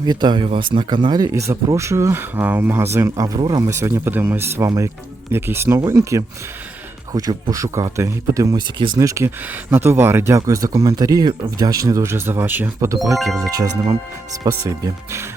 Вітаю вас на каналі і запрошую в магазин Аврора. Ми сьогодні подивимось з вами якісь новинки. Хочу пошукати і подивимось, які знижки на товари. Дякую за коментарі. Вдячний дуже за ваші вподобайки. Величезне вам спасибі.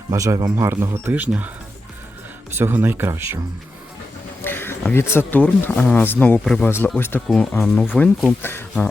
Бажаю вам гарного тижня. Всього найкращого. Від Сатурн знову привезла ось таку новинку.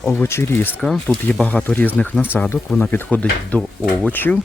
Овочерізка. Тут є багато різних насадок. Вона підходить до овочів.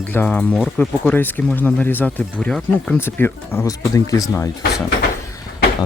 Для моркви по-корейськи можна нарізати, буряк. Ну, в принципі, господинки знають все.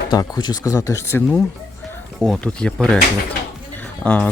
Так, хочу сказати ж ціну. О, тут є переклад.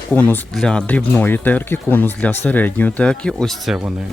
Конус для дрібної терки, конус для середньої терки. Ось це вони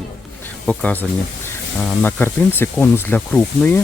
показані на картинці. Конус для крупної,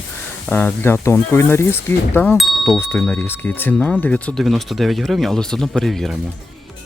для тонкої нарізки та товстої нарізки. Ціна 999 гривень, але все одно перевіримо.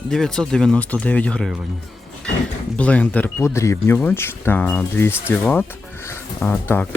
999 гривень. Блендер подрібнювач та 200 Вт. А, так,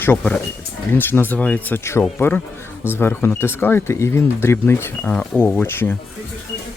чопер. Він ж називається чопер. Зверху натискаєте і він дрібнить а, овочі.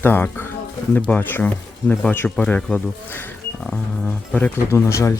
Так, не бачу, не бачу перекладу. А, перекладу, на жаль,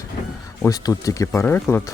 ось тут тільки переклад.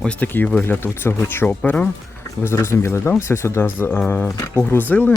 Ось такий вигляд у цього чопера. Ви зрозуміли, да? Все сюди погрузили.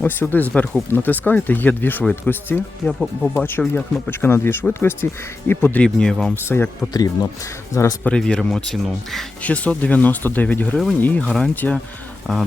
Ось сюди зверху натискаєте, є дві швидкості. Я побачив, є кнопочка на дві швидкості і подрібнює вам все як потрібно. Зараз перевіримо ціну. 699 гривень і гарантія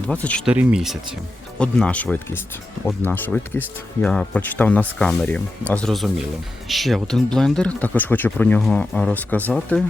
24 місяці. Одна швидкість. Одна швидкість. Я прочитав на сканері, а зрозуміло. Ще один блендер. Також хочу про нього розказати.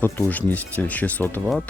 Потужність 600 Вт.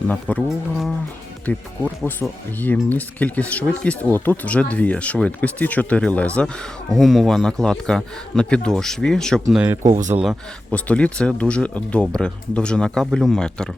Напруга, тип корпусу, ємність, кількість, швидкість. О, тут вже дві швидкості, чотири леза, гумова накладка на підошві, щоб не ковзала по столі. Це дуже добре. Довжина кабелю метр.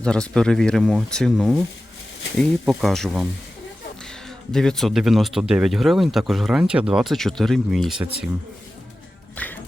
Зараз перевіримо ціну і покажу вам. 999 гривень, також гарантія 24 місяці.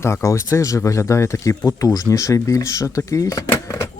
Так, а ось цей вже виглядає такий потужніший більше такий.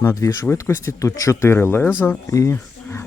На дві швидкості. Тут чотири леза і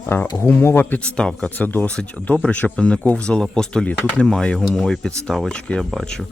а, гумова підставка. Це досить добре, щоб не ковзала по столі. Тут немає гумової підставочки, я бачу.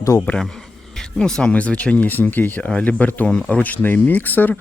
Добре. Ну, самий звичайнісінький Лібертон ручний міксер.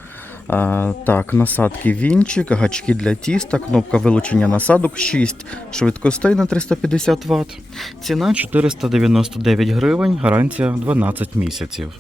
Так, насадки вінчик, гачки для тіста, кнопка вилучення насадок, 6 швидкостей на 350 Вт. Ціна 499 гривень, гарантія 12 місяців.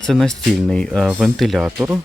Це настільний е, вентилятор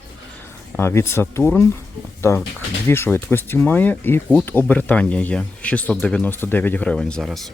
від Сатурн. Так, дві швидкості має і кут обертання є. 699 гривень зараз.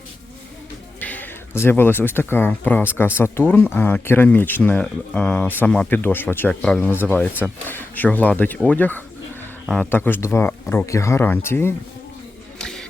З'явилася ось така праска Сатурн, керамічна сама підошва, чи як правильно називається, що гладить одяг. Також 2 роки гарантії.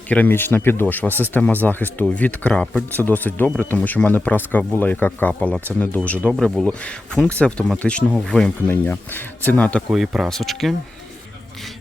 Керамічна підошва, система захисту від крапель. Це досить добре, тому що в мене праска була, яка капала. Це не дуже добре було. Функція автоматичного вимкнення. Ціна такої прасочки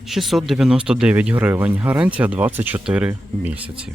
699 гривень. Гарантія 24 місяці.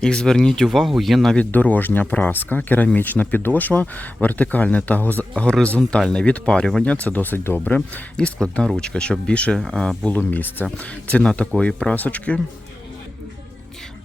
І зверніть увагу, є навіть дорожня праска, керамічна підошва, вертикальне та горизонтальне відпарювання, це досить добре. І складна ручка, щоб більше було місця. Ціна такої прасочки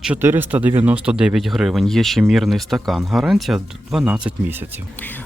499 гривень. Є ще мірний стакан. Гарантія 12 місяців.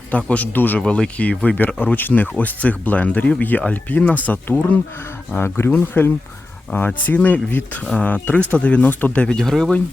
Також дуже великий вибір ручних ось цих блендерів. Є Alpina, Saturn, а, Grünhelm. А, Ціни від 399 гривень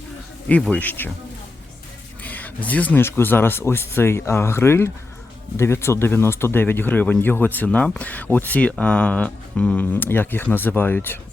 і вище. Зі знижкою зараз ось цей гриль 999 гривень. Його ціна. Оці, як їх називають, е,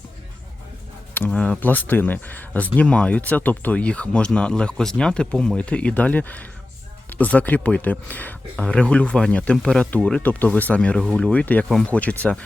пластини знімаються, тобто їх можна легко зняти, помити і далі закріпити. Е, Регулювання температури, тобто ви самі регулюєте, як вам хочеться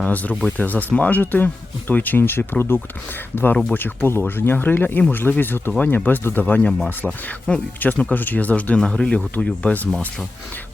е, зробити, засмажити той чи інший продукт, два робочих положення гриля і можливість готування без додавання масла. Ну, чесно кажучи, я завжди на грилі готую без масла.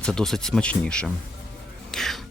Це досить смачніше.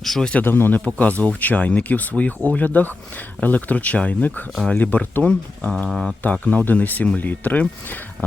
Щось я давно не показував чайників в своїх оглядах. Електрочайник Лібертон так, на 1,7 літри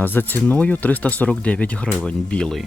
за ціною 349 гривень білий.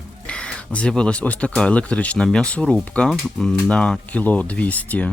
З'явилась ось така електрична м'ясорубка на кіло 200.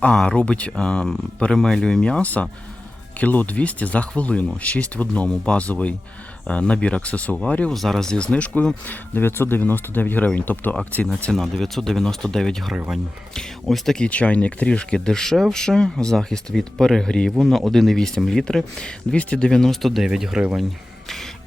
А, робить перемелює м'яса кіло 200 за хвилину. 6 в одному базовий набір аксесуарів. Зараз зі знижкою 999 гривень, тобто акційна ціна 999 гривень. Ось такий чайник трішки дешевше. Захист від перегріву на 1,8 літри 299 гривень.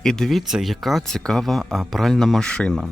І дивіться, яка цікава пральна машина.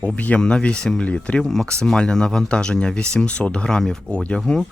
Об'єм на 8 літрів, максимальне навантаження 800 грамів одягу.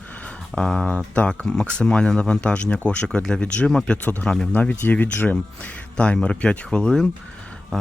Так, максимальне навантаження кошика для віджима 500 грамів. Навіть є віджим. Таймер 5 хвилин.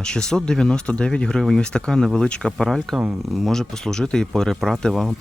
699 гривень. Ось така невеличка паралька може послужити і перепрати вам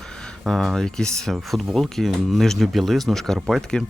а, якісь футболки, нижню білизну, шкарпетки.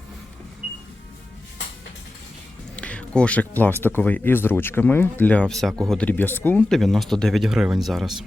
Кошик пластиковий із ручками для всякого дріб'язку 99 гривень зараз.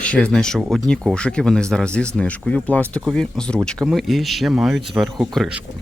Ще знайшов одні кошики, вони зараз зі знижкою пластикові, з ручками і ще мають зверху кришку.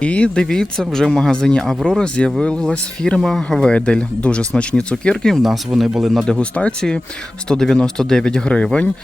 І дивіться, вже в магазині Аврора з'явилась фірма Ведель. Дуже смачні цукерки. У нас вони були на дегустації 199 гривень.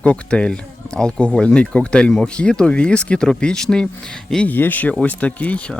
Коктейль, алкогольний коктейль Мохіто, віскі, тропічний. І є ще ось такий.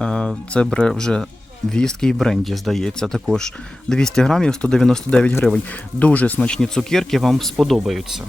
Це вже віскі і бренді, здається. Також 200 грамів 199 гривень. Дуже смачні цукерки, вам сподобаються.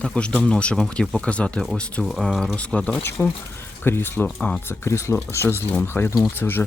Також давно ще вам хотів показати ось цю розкладачку. Крісло, а, це крісло шезлонг. А я думав, це вже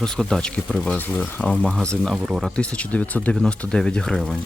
розкладачки привезли в магазин Аврора. 1999 гривень.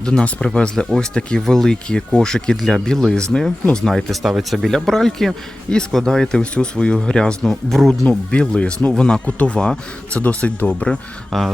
До нас привезли ось такі великі кошики для білизни. Ну, знаєте, ставиться біля бральки і складаєте всю свою грязну, брудну білизну. Вона кутова, це досить добре.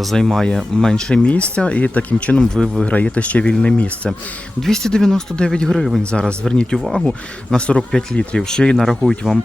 Займає менше місця, і таким чином ви виграєте ще вільне місце. 299 гривень зараз. Зверніть увагу на 45 літрів. Ще й нарахують вам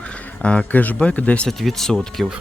кешбек 10%.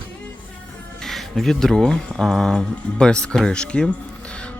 Відро а, без кришки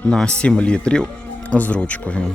на 7 літрів з ручкою.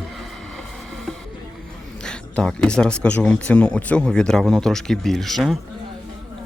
Так, і зараз скажу вам ціну оцього відра, воно трошки більше.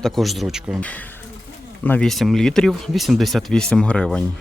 Також з ручкою. На 8 літрів 88 гривень.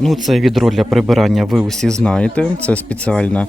Ну, це відро для прибирання ви усі знаєте. Це спеціальне,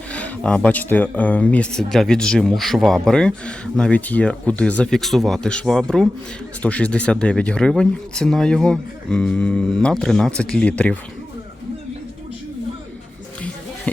бачите, е, місце для віджиму швабри. Навіть є куди зафіксувати швабру. 169 гривень ціна його на 13 літрів.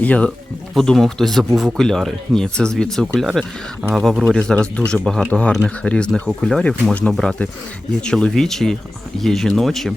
Я подумав, хтось забув окуляри. Ні, це звідси окуляри. А в Аврорі зараз дуже багато гарних різних окулярів можна брати. Є чоловічі, є жіночі.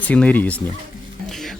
Ціни різні.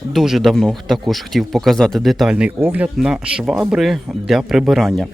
Дуже давно також хотів показати детальний огляд на швабри для прибирання.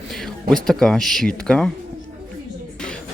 Ось така щітка.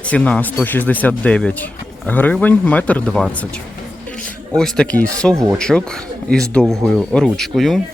Ціна 169 гривень, метр 20. Ось такий совочок із довгою ручкою.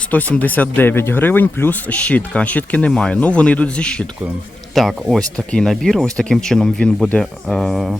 179 гривень плюс щітка. Щітки немає. Ну вони йдуть зі щіткою. Так, ось такий набір. Ось таким чином він буде е,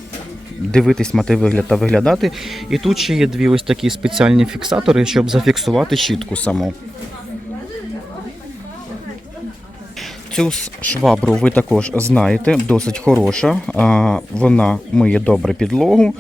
дивитись, мати вигляд та виглядати. І тут ще є дві ось такі спеціальні фіксатори, щоб зафіксувати щітку саму. Цю швабру ви також знаєте, досить хороша. А, Вона миє добре підлогу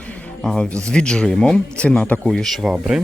з віджимом. Ціна такої швабри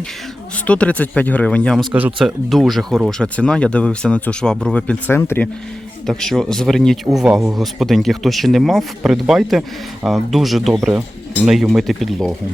135 гривень. Я вам скажу, це дуже хороша ціна. Я дивився на цю швабру в епіцентрі. Так що зверніть увагу, господинки, хто ще не мав, придбайте. Дуже добре нею мити підлогу.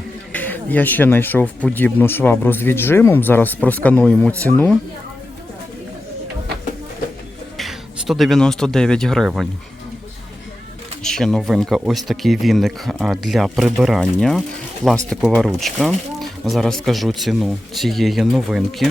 Я ще знайшов подібну швабру з віджимом. Зараз проскануємо ціну. 199 гривень. Ще новинка, ось такий віник для прибирання. Пластикова ручка. Зараз скажу ціну цієї новинки.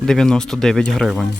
99 гривень.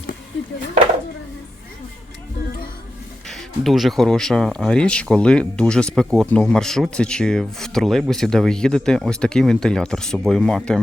Дуже хороша річ, коли дуже спекотно в маршрутці чи в тролейбусі, де ви їдете, ось такий вентилятор з собою мати.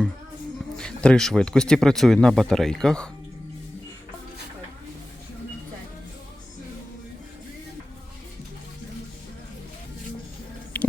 Три швидкості працює на батарейках.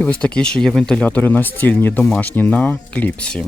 Ось такі ще є вентилятори настільні, домашні на кліпсі.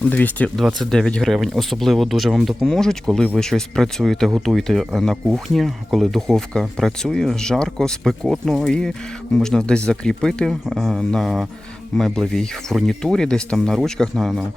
229 гривень. Особливо дуже вам допоможуть, коли ви щось працюєте, готуєте на кухні, коли духовка працює, жарко, спекотно і можна десь закріпити е, на меблевій фурнітурі, десь там на ручках, на, на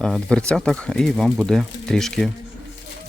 е, дверцятах, і вам буде трішки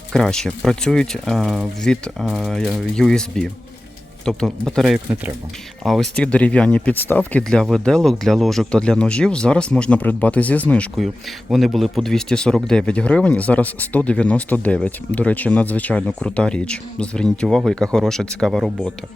краще. Працюють е, від е, USB. Тобто батарейок не треба. А ось ці дерев'яні підставки для виделок, для ложок та для ножів зараз можна придбати зі знижкою. Вони були по 249 гривень, зараз 199. До речі, надзвичайно крута річ. Зверніть увагу, яка хороша, цікава робота.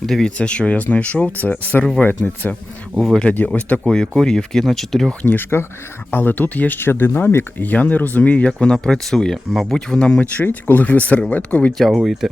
Дивіться, що я знайшов. Це серветниця у вигляді ось такої корівки на чотирьох ніжках. Але тут є ще динамік, я не розумію, як вона працює. Мабуть, вона мечить, коли ви серветку витягуєте.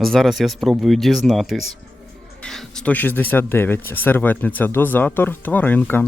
Зараз я спробую дізнатись. 169. Серветниця дозатор, тваринка.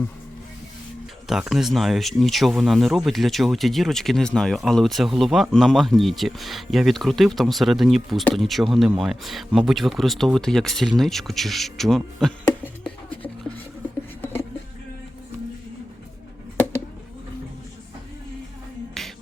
Так, не знаю, нічого вона не робить, для чого ті дірочки, не знаю. Але оця голова на магніті. Я відкрутив, там всередині пусто, нічого немає. Мабуть, використовувати як сільничку чи що.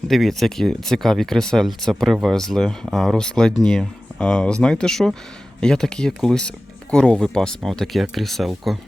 Дивіться, які цікаві кресельця привезли, розкладні. Знаєте що? Я такі колись корови пас мав таке кріселко.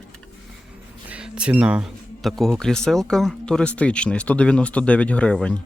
Ціна такого кріселка туристичний 199 гривень.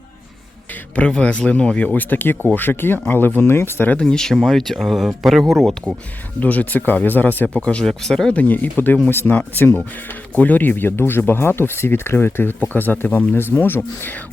Привезли нові ось такі кошики, але вони всередині ще мають е, перегородку. Дуже цікаві. Зараз я покажу, як всередині, і подивимось на ціну. Кольорів є дуже багато, всі відкрити показати вам не зможу.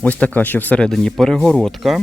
Ось така ще всередині перегородка.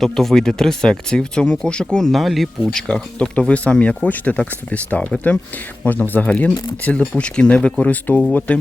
Тобто вийде три секції в цьому кошику на ліпучках. Тобто ви самі як хочете, так собі ставите. Можна взагалі ці липучки не використовувати.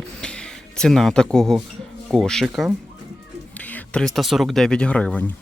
Ціна такого кошика 349 гривень.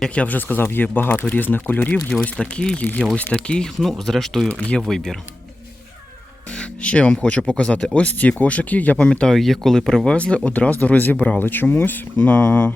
Як я вже сказав, є багато різних кольорів, є ось такий, є ось такий, ну, зрештою, є вибір. Ще я вам хочу показати ось ці кошики. Я пам'ятаю, їх коли привезли, одразу розібрали чомусь. На...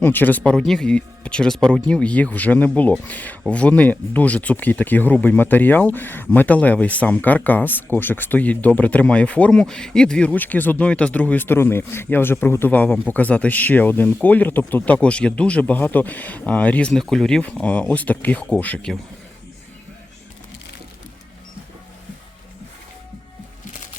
Ну, через, пару днів, і- через пару днів їх вже не було. Вони дуже цупкий такий грубий матеріал, металевий сам каркас. Кошик стоїть добре, тримає форму, і дві ручки з одної та з другої сторони. Я вже приготував вам показати ще один колір. Тобто також є дуже багато а, різних кольорів а, ось таких кошиків.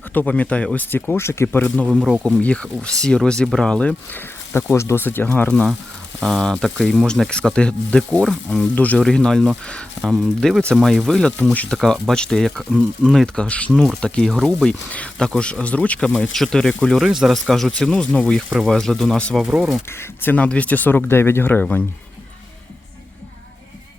Хто пам'ятає ось ці кошики, перед Новим роком їх всі розібрали. Також досить гарна. Такий, можна як сказати, декор, дуже оригінально дивиться, має вигляд, тому що така, бачите, як нитка, шнур такий грубий. Також з ручками, чотири кольори. Зараз скажу ціну, знову їх привезли до нас в Аврору. Ціна 249 гривень.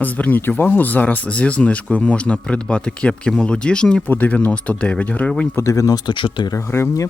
Зверніть увагу, зараз зі знижкою можна придбати кепки молодіжні по 99 гривень, по 94 гривні.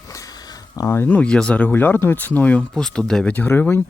А, ну, є за регулярною ціною по 109 гривень.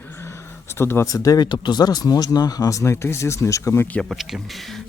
129, тобто зараз можна знайти зі знижками кепочки.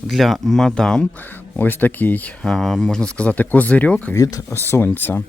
Для мадам ось такий, можна сказати, козирьок від сонця.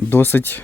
Досить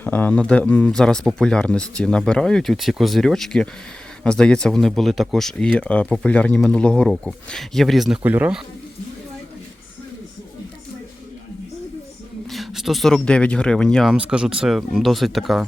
зараз популярності набирають у ці козирьочки. Здається, вони були також і популярні минулого року. Є в різних кольорах. 149 гривень. Я вам скажу, це досить така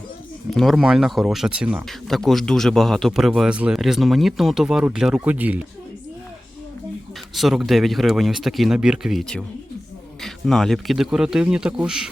нормальна, хороша ціна. Також дуже багато привезли різноманітного товару для рукоділь. 49 гривень ось такий набір квітів. Наліпки декоративні також.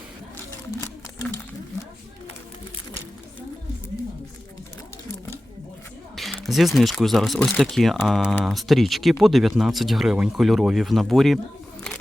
Зі знижкою зараз ось такі а, стрічки по 19 гривень кольорові в наборі.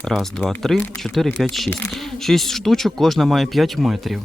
Раз, два, три, чотири, п'ять, шість. Шість штучок, кожна має 5 метрів.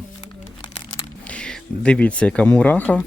Дивіться, яка мураха.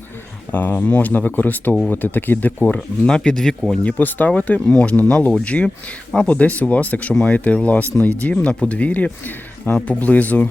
Можна використовувати такий декор на підвіконні поставити, можна на лоджії, або десь у вас, якщо маєте власний дім на подвір'ї поблизу.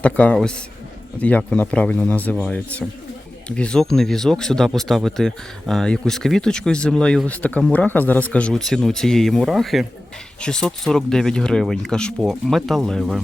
Така ось, як вона правильно називається. Візок, не візок, сюди поставити а, якусь квіточку з землею. Ось така мураха. Зараз скажу ціну цієї мурахи. 649 гривень кашпо металеве.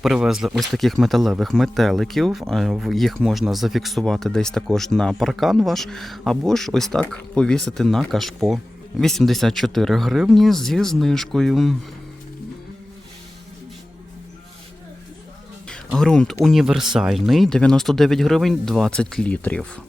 Привезли ось таких металевих метеликів. Е, Їх можна зафіксувати десь також на паркан ваш, або ж ось так повісити на кашпо. 84 гривні зі знижкою. Грунт універсальний 99 гривень 20 літрів.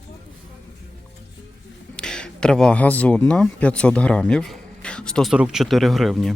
Трава газонна 500 грамів 144 гривні.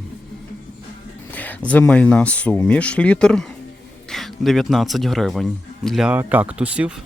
Земельна суміш літр 19 гривень. Для кактусів.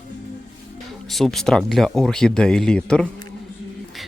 Субстракт для орхідей літр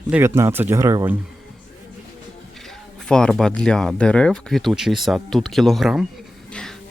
19 гривень. Фарба для дерев, квітучий сад. Тут кілограм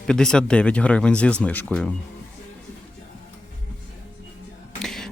59 гривень зі знижкою.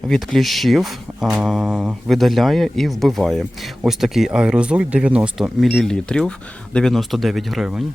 Від кліщів а, видаляє і вбиває. Ось такий аерозоль 90 мл 99 гривень.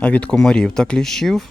А від комарів та кліщів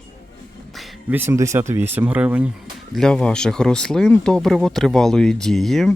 88 гривень. Для ваших рослин добриво тривалої дії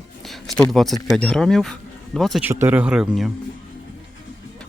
125 грамів 24 гривні.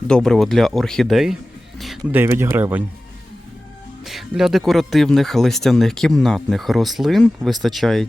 Добриво для орхідей 9 гривень. Для декоративних листяних кімнатних рослин вистачає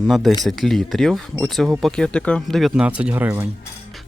на 10 літрів оцього пакетика 19 гривень.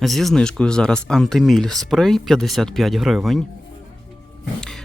Зі знижкою зараз антиміль спрей 55 гривень.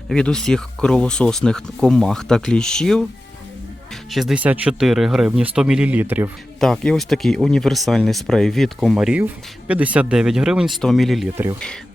Від усіх кровососних комах та кліщів 64 гривні 100 мл. Так, і ось такий універсальний спрей від комарів 59 гривень 100 мл.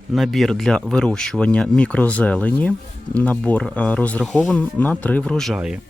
Набір для вирощування мікрозелені. Набор а, розрахований на 3 врожаї.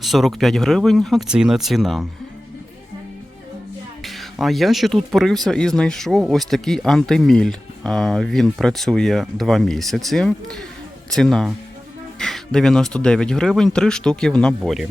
45 гривень акційна ціна. А я ще тут порився і знайшов ось такий антиміль. Він працює 2 місяці. Ціна 99 гривень, 3 штуки в наборі.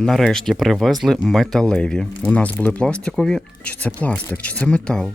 Нарешті привезли металеві. У нас були пластикові. Чи це пластик, чи це метал?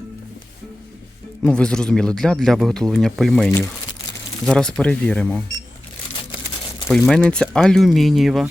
Ну, ви зрозуміли, для, для виготовлення пельменів. Зараз перевіримо. Пельменниця алюмінієва.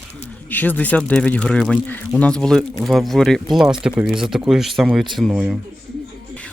69 гривень. У нас були в Аврорі пластикові за такою ж самою ціною.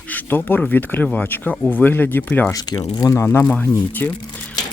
Штопор відкривачка у вигляді пляшки. Вона на магніті.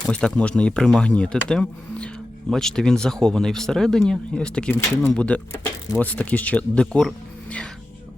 Ось так можна її примагнітити. Бачите, він захований всередині. І ось таким чином буде ось такий ще декор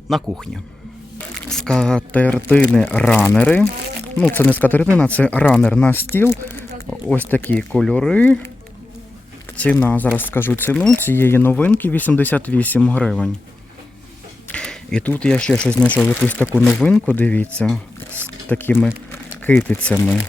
на кухні. Скатертини ранери. Ну, це не скатертина, це ранер на стіл. Ось такі кольори. Ціна, зараз скажу ціну цієї новинки 88 гривень. І тут я ще щось знайшов якусь таку новинку, дивіться, з такими китицями.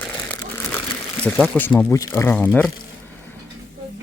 Це також, мабуть, ранер.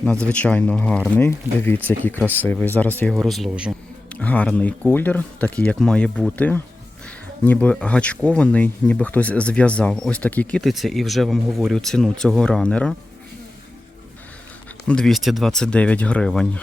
Надзвичайно гарний. Дивіться, який красивий. Зараз я його розложу. Гарний колір, такий, як має бути. Ніби гачкований, ніби хтось зв'язав ось такі китиці, і вже вам говорю ціну цього ранера. 229 гривень.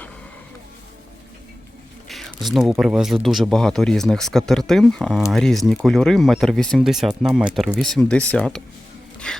Знову привезли дуже багато різних скатертин, різні кольори, метр вісімдесят на метр вісімдесят.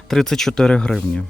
34 гривні.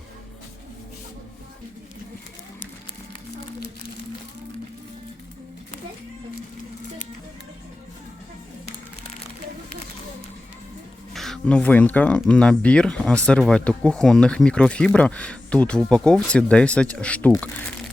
Новинка, набір серветок кухонних мікрофібра. Тут в упаковці 10 штук.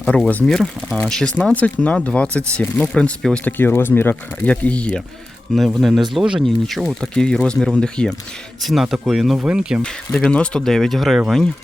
Розмір а, 16 на 27. Ну, в принципі, ось такий розмір, як, і є. Вони не зложені, нічого, такий розмір в них є. Ціна такої новинки 99 гривень.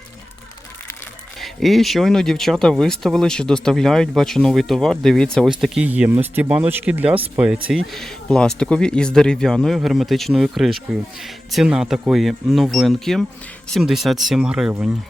І щойно дівчата виставили, що доставляють, бачу новий товар. Дивіться, ось такі ємності, баночки для спецій, пластикові із дерев'яною герметичною кришкою. Ціна такої новинки 77 гривень.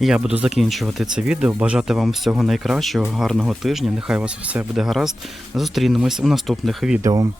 Я буду закінчувати це відео. Бажати вам всього найкращого, гарного тижня. Нехай у вас все буде гаразд. Зустрінемось у наступних відео.